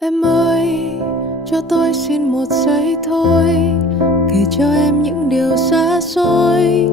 Em ơi, cho tôi xin một giây thôi. Kể cho em những điều xa xôi.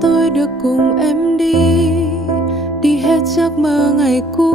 Tôi được cùng em đi. Đi hết giấc mơ ngày cũ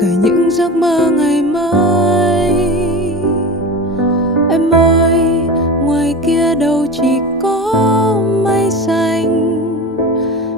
Cả những giấc mơ ngày mới. Em ơi, ngoài kia đâu chỉ có mây xanh.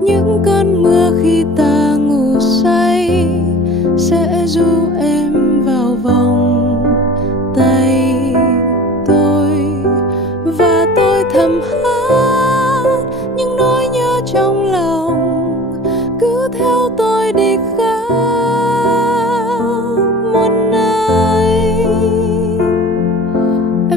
Những cơn mưa khi ta ngủ say Sẽ du em theo tôi đi khắp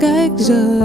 cách rời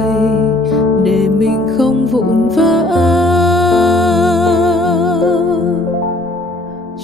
Để mình không vụn vỡ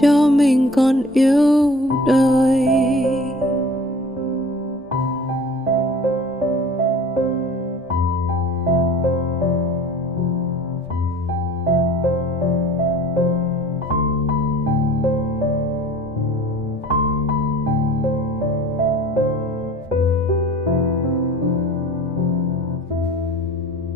Cho mình còn yêu đời.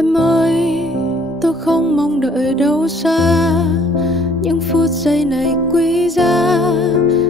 Em ơi, tôi không mong đợi đâu xa. Những phút giây này quý giá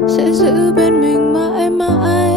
Sẽ giữ bên mình mãi mãi.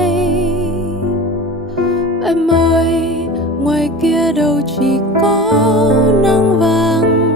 Em ơi, ngoài kia đâu chỉ có nắng vàng.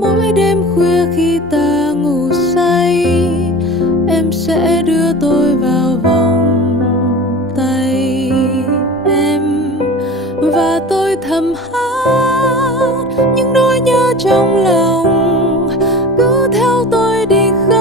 Mỗi đêm khuya khi và tôi thầm hát. Những nỗi nhớ trong lòng cứ theo tôi đi khắp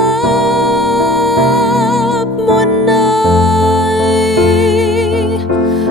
muôn nơi.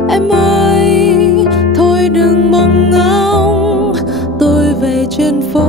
Em ơi, thôi đừng mong ngóng, tôi về trên phố.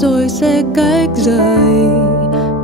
rồi sẽ cách rời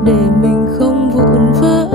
để mình không vụn vỡ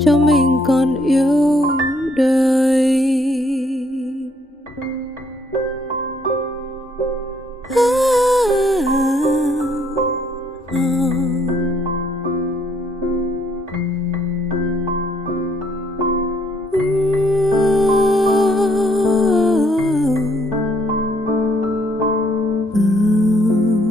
cho mình còn yêu đời ah.